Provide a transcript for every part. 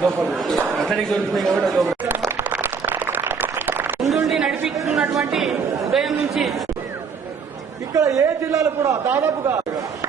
దొరుకుతుంది కాబట్టి ముందుండి నడిపిస్తున్నటువంటి ఉదయం నుంచి ఇక్కడ ఏ జిల్లాలో కూడా దాదాపుగా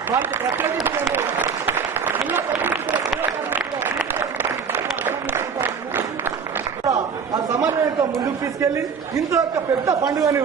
వారికి ప్రత్యేక జిల్లా ఆ సమన్వయంతో ముందుకు తీసుకెళ్ళి ఇంత యొక్క పెద్ద పండుగని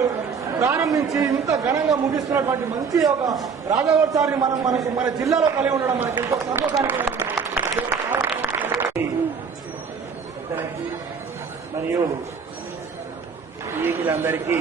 ప్రారంభించి ఇంత ఘనంగా ముగిస్తున్నటువంటి మంచి ఒక రాజావోత్సవాన్ని మనం మనకు మన జిల్లాలో కలిగి ఉండడం మనకి ఎంతో సంతోషానికి అతనికి మరియు వీళ్ళందరికీ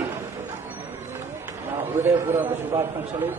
నా హృదయపూర్వక శుభాకాంక్షలు.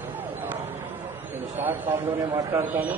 నేను షార్ట్ ఫామ్లోనే మాట్లాడతాను.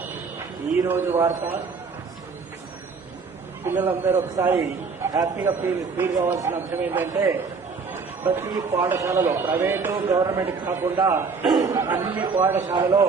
ఈరోజు వార్త పిల్లలందరూ ఒకసారి హ్యాపీగా ఫీల్ ఫీల్ కావాల్సిన అంశం ఏంటంటే ప్రతి పాఠశాలలో ప్రైవేటు గవర్నమెంట్ కాకుండా అన్ని పాఠశాలలో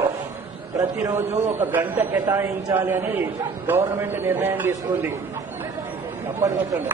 ప్రతిరోజు ఒక గంట కేటాయించాలి అని గవర్నమెంట్ నిర్ణయం తీసుకుంది. తప్పని కొట్టండి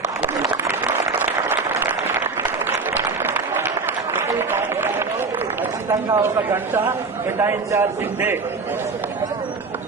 ఖచ్చితంగా ఒక గంట కేటాయించాల్సిందే.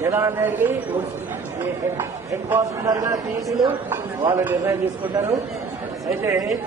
ఎలా అనేది హెడ్ హెడ్గా టీసీలు వాళ్ళు నిర్ణయం తీసుకుంటారు. అయితే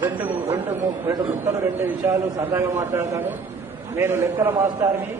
రెండు రెండు ము- రెండు ముక్కలు రెండు విషయాలు సరదాగా మాట్లాడతాను. నేను లెక్కల మాస్టర్ని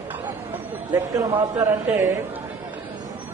లెక్కల మాస్టర్ అంటే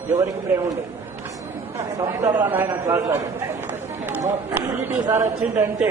ఎవరికి ప్రేమ ఉండదు. సంస్థలో నాయన క్లాస్ సార్ వచ్చిందంటే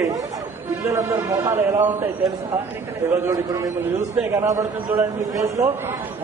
పిల్లలందరూ మొహాలు ఎలా ఉంటాయి తెలుసా? ఏదో చూడు ఇప్పుడు మిమ్మల్ని చూస్తే కనబడుతుంది చూడండి మీ ఫేస్లో.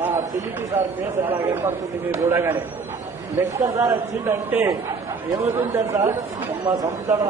ఆ పీఈటీ సార్ ఫేస్ ఎలా కనపడుతుంది మీరు చూడగానే. లెక్క సార్ వచ్చిందంటే ఏమవుతుంది తెలుసా? మా సంస్థలో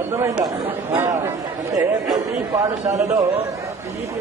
అర్థమైందా? అంటే ప్రతి పాఠశాలలో పీఈటీ